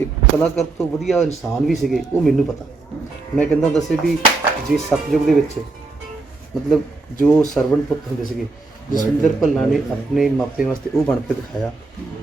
ਇੱਕ ਕਲਾਕਾਰ ਤੋਂ ਵਧੀਆ ਇਨਸਾਨ ਵੀ ਸੀਗੇ ਉਹ ਮੈਨੂੰ ਪਤਾ। ਮੈਂ ਕਹਿੰਦਾ ਦੱਸੇ ਵੀ ਜੇ ਸਤਯੁਗ ਦੇ ਵਿੱਚ ਮਤਲਬ ਜੋ ਸਰਵਣ ਪੁੱਤ ਹੁੰਦੇ ਸੀਗੇ ਜਸਵਿੰਦਰ ਭੱਲਾ ਨੇ ਆਪਣੇ ਮਾਪੇ ਵਾਸਤੇ ਉਹ ਬਣ ਕੇ ਦਿਖਾਇਆ।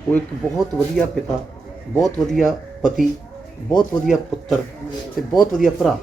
ਉਹ ਇੱਕ ਬਹੁਤ ਵਧੀਆ ਪਿਤਾ ਬਹੁਤ ਵਧੀਆ ਪਤੀ ਬਹੁਤ ਵਧੀਆ ਪੁੱਤਰ ਤੇ ਬਹੁਤ ਵਧੀਆ ਭਰਾ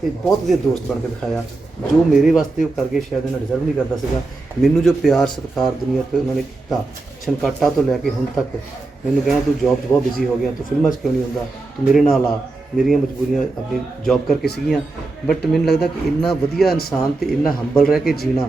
ਤੇ ਬਹੁਤ ਵਧੀਆ ਦੋਸਤ ਬਣ ਕੇ ਦਿਖਾਇਆ। ਜੋ ਮੇਰੇ ਵਾਸਤੇ ਉਹ ਕਰਕੇ ਸ਼ਾਇਦ ਇਹਨਾਂ ਡਿਜ਼ਰਵ ਨਹੀਂ ਕਰਦਾ ਸੀਗਾ। ਮੈਨੂੰ ਜੋ ਪਿਆਰ ਸਤਿਕਾਰ ਦੁਨੀਆ ਤੇ ਉਹਨਾਂ ਨੇ ਕੀਤਾ ਛਨਕਾਟਾ ਤੋਂ ਲੈ ਕੇ ਹੁਣ ਤੱਕ ਮੈਨੂੰ ਕਹਿਣਾ ਤੂੰ ਜੌਬ 'ਚ ਬਹੁਤ ਬਿਜ਼ੀ ਹੋ ਗਿਆ ਤੂੰ ਫਿਲਮਾਂ 'ਚ ਕਿਉਂ ਨਹੀਂ ਹੁੰਦਾ ਤੂੰ ਮੇਰੇ ਨਾਲ ਆ। ਮੇਰੀਆਂ ਮਜਬੂਰੀਆਂ ਆਪਣੀ ਜੌਬ ਕਰਕੇ ਸੀਗੀਆਂ। ਬਟ ਮੈਨੂੰ ਲੱਗਦਾ ਕਿ ਇੰਨਾ ਵਧੀਆ ਇਨਸਾਨ ਤੇ ਇੰਨਾ ਹੰਬਲ ਰਹਿ ਕੇ ਜੀਣਾ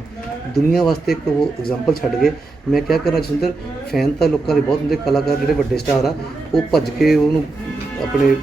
ਦੁਨੀਆ ਵਾਸਤੇ ਇੱਕ ਉਹ ਐਗਜ਼ਾਮਪਲ ਛੱਡ ਗਏ। ਮੈਂ ਕਿਹਾ ਕਰਾਂ ਜਸਿੰਦਰ ਫੈਨ ਤਾਂ ਲੋਕਾਂ ਦੇ ਬਹੁਤ ਹੁੰਦੇ ਕਲਾਕਾਰ ਜਿਹੜੇ ਵੱਡੇ ਸਟਾਰ ਆ ਉਹ ਭੱਜ ਕੇ ਉਹਨੂੰ ਆਪਣੇ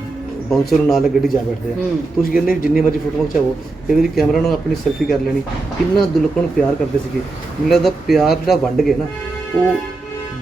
ਬਾਉਂਸਰ ਨੂੰ ਨਾਲ ਗੱਡੀ ਜਾ ਬੈਠਦੇ ਆ। ਤੁਸੀਂ ਕਹਿੰਦੇ ਵੀ ਜਿੰਨੀ ਮਰਜ਼ੀ ਫੋਟੋ ਖਿਚਾਓ ਤੇ ਉਹਦੀ ਕੈਮਰਾ ਨਾਲ ਆਪਣੀ ਸੈਲਫੀ ਕਰ ਲੈਣੀ। ਕਿੰਨਾ ਲੋਕਾਂ ਨੂੰ ਪਿਆਰ ਕਰਦੇ ਸੀਗੇ। ਮੈਨੂੰ ਲੱਗਦਾ ਪਿਆਰ ਜਿਹੜਾ ਵੰਡ ਗਏ ਨਾ ਉਹ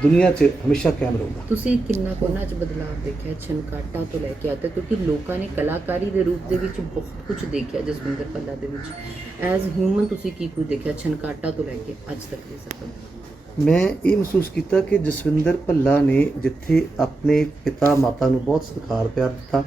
ਦੁਨੀਆ 'ਚ ਹਮੇਸ਼ਾ ਕਾਇਮ ਰਹੂਗਾ। ਤੁਸੀਂ ਕਿੰਨਾ ਕੁ ਉਹਨਾਂ 'ਚ ਬਦਲਾਅ ਦੇਖਿਆ ਛਨਕਾਟਾ ਤੋਂ ਲੈ ਕੇ ਆਤੇ ਕਿਉਂਕਿ ਲੋਕਾਂ ਨੇ ਕਲਾਕਾਰੀ ਦੇ ਰੂਪ ਦੇ ਵਿੱਚ ਬਹੁਤ ਕੁਝ ਦੇਖਿਆ ਜਸਵਿੰਦਰ ਭੱਲਾ ਦੇ ਵਿੱਚ। ਐਜ਼ ਹਿਊਮਨ ਤੁਸੀਂ ਕੀ ਕੁਝ ਦੇਖਿਆ ਛਨਕਾਟਾ ਤੋਂ ਲੈ ਕੇ ਅੱਜ ਤੱਕ ਦੇ ਸਫਰ ਮੈਂ ਇਹ ਮਹਿਸੂਸ ਕੀਤਾ ਕਿ ਜਸਵਿੰਦਰ ਭੱਲਾ ਨੇ ਜਿੱਥੇ ਆਪਣੇ ਪਿਤਾ ਮਾਤਾ ਨੂੰ ਬਹੁਤ ਸਤਿਕਾਰ ਪਿਆਰ ਦਿੱਤਾ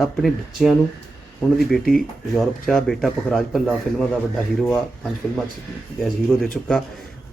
ਆਪਣੇ ਬੱਚਿਆਂ ਨੂੰ ਉਹਨਾਂ ਦੀ ਬੇਟੀ ਯੂਰਪ 'ਚ ਆ ਬੇਟਾ ਪੁਖਰਾਜ ਭੱਲਾ ਫਿਲਮਾਂ ਦਾ ਵੱਡਾ ਹੀਰੋ ਆ ਪੰਜ ਫਿਲਮਾਂ 'ਚ ਐਜ਼ ਹੀਰੋ ਦੇ ਚੁੱਕਾ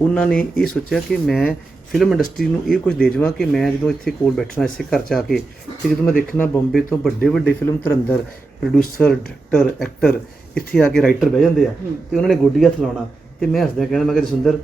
ਉਹਨਾਂ ਨੇ ਇਹ ਸੋਚਿਆ ਕਿ ਮੈਂ ਫਿਲਮ ਇੰਡਸਟਰੀ ਨੂੰ ਇਹ ਕੁਝ ਦੇ ਜਾਵਾਂ ਕਿ ਮੈਂ ਜਦੋਂ ਇੱਥੇ ਕੋਲ ਬੈਠਣਾ ਇਸੇ ਘਰ 'ਚ ਆ ਕੇ ਤੇ ਜਦੋਂ ਮੈਂ ਦੇਖਣਾ ਬੰਬੇ ਤੋਂ ਵੱਡੇ ਵੱਡੇ ਫਿਲਮ ਧਰੰਦਰ ਪ੍ਰੋਡਿਊਸਰ ਡਾਇਰੈਕਟਰ ਐਕਟਰ ਇੱਥੇ ਆ ਕੇ ਰਾਈਟਰ ਬਹਿ ਜਾਂਦੇ ਆ ਤੇ ਉਹਨਾਂ ਨੇ ਗੋਡੀ ਹੱਥ ਲਾਉਣਾ ਤੇ ਮੈਂ ਹੱਸਦਿਆਂ ਕਹਿਣਾ ਮੈਂ ਕਿਹਾ ਸੁੰਦਰ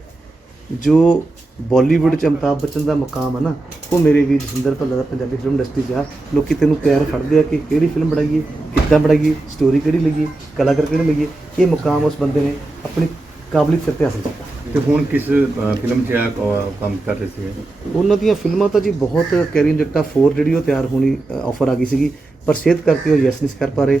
ਜੋ ਬਾਲੀਵੁੱਡ ਚ ਅਮਿਤਾਭ ਬੱਚਨ ਦਾ ਮੁਕਾਮ ਹੈ ਨਾ ਉਹ ਮੇਰੇ ਵੀਰ ਜਸਿੰਦਰ ਭੱਲਾ ਦਾ ਪੰਜਾਬੀ ਫਿਲਮ ਇੰਡਸਟਰੀ 'ਚ ਆ। ਲੋਕੀ ਤੈਨੂੰ ਪਿਆਰ ਫੜਦੇ ਆ ਕਿ ਕਿਹੜੀ ਫਿਲਮ ਬਣਾਈਏ ਕਿੱਦਾਂ ਬਣਾਈਏ ਸਟੋਰੀ ਕਿਹੜੀ ਲਈਏ ਕਲਾਕਾਰ ਕਿਹੜੇ ਲਈਏ। ਇਹ ਮੁਕਾਮ ਉਸ ਬੰਦੇ ਨੇ ਆਪਣੀ ਕਾਬਲੀਅਤ ਸਿਰ ਤੇ ਹਾਸਲ ਕੀਤਾ। ਤੇ ਹੁਣ ਕਿਸ ਅ, ਫਿਲਮ 'ਚ ਆ ਕ- ਕੰਮ ਕਰ ਰਹੇ ਸੀ ਉਹਨਾਂ ਦੀਆਂ ਫਿਲਮਾਂ ਤਾਂ ਜੀ ਬਹੁਤ ਕੈਰੀਨ ਜੱਟਾ 4 ਜਿਹੜੀ ਉਹ ਤਿਆਰ ਹੋਣੀ ਆਫਰ ਆ ਗਈ ਸੀਗੀ। ਪਰ ਸਿਹਤ ਕਰਕੇ ਉਹ ਯੈਸ ਨਹੀਂ ਕਰ ਪਾ ਰਹੇ।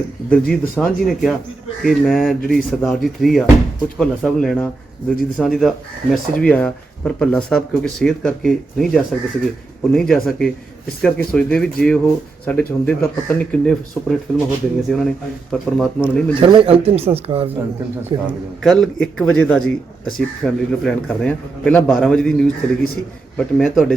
ਅ, ਦਲਜੀਤ ਦੋਸਾਂਝ ਜੀ ਨੇ ਕਿਹਾ ਕਿ ਮੈਂ ਜਿਹੜੀ ਸਰਦਾਰ ਜੀ 3 ਆ ਉਹ 'ਚ ਭੱਲਾ ਸਾਹਿਬ ਨੂੰ ਲੈਣਾ। ਦਲਜੀਤ ਦੋਸਾਂਝ ਜੀ ਦਾ ਮੈਸੇਜ ਵੀ ਆਇਆ ਪਰ ਭੱਲਾ ਸਾਹਿਬ ਕਿਉਂਕਿ ਸਿਹਤ ਕਰਕੇ ਨਹੀਂ ਜਾ ਸਕਦੇ ਸੀਗੇ ਉਹ ਨਹੀਂ ਜਾ ਸਕੇ। ਇਸ ਕਰਕੇ ਸੋਚਦੇ ਵੀ ਜੇ ਉਹ ਸਾਡੇ ਚ ਹੁੰਦੇ ਤਾਂ ਪਤਾ ਨਹੀਂ ਕਿੰਨੇ ਸੁਪਰ ਹਿੱਟ ਫਿਲਮਾਂ ਹੋ ਦੇਣੀਆਂ ਸੀ ਉਹਨਾਂ ਨੇ ਪਰ ਪਰਮਾਤਮਾ ਨੂੰ ਨਹੀਂ ਮਿਲੀ ਸ਼ਰਮਾ ਜੀ, ਅੰਤਿਮ ਸੰਸਕਾਰ ਅੰਤਿਮ ਸੰਸਕਾਰ ਵਜੋਂ ਕੱਲ 1 ਵਜੇ ਦਾ ਜੀ ਅਸੀਂ ਫੈਮਿਲੀ ਨੂੰ ਪਲਾਨ ਕਰ ਰਹੇ ਹਾਂ। ਪਹਿਲਾਂ 12 ਵਜੇ ਦੀ ਨਿਊਜ਼ ਚਲੀ ਗਈ ਸੀ ਬਟ ਮੈਂ ਤੁਹਾਡੇ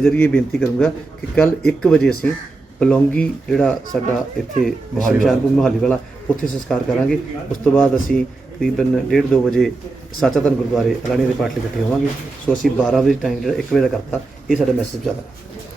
ਜਰੀਏ ਬੇਨਤੀ ਕਰੂੰਗਾ ਕਿ ਕੱਲ 1 ਵਜੇ ਅਸੀਂ ਬਲੌਂਗੀ ਜਿਹੜਾ ਸਾਡਾ ਇੱਥੇ ਸ਼ਮਸ਼ਾਨਪੁਰ ਮੁਹਾਲੀ ਵਾਲਾ। ਉੱਥੇ ਸੰਸਕਾਰ ਕਰਾਂਗੇ। ਉਸ ਤੋਂ ਬਾਅਦ ਅਸੀਂ ਤਕਰੀਬਨ 1:30 2 ਵਜੇ ਸਾਚਾ ਧੰਨ ਗੁਰਦੁਆਰੇ ਅਲਾਣੀ ਦੇ ਪਾਠ ਲਈ ਇਕੱਠੇ ਹੋਵਾਂਗੇ। ਸੋ ਅਸੀਂ 12 ਵਜੇ ਟਾਈਮ ਜਿਹੜਾ 1 ਵਜੇ ਦਾ ਕਰਤਾ ਇਹ ਸਾਡਾ ਮੈਸੇਜ ਜ਼ਿਆਦਾ।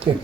ਠੀਕ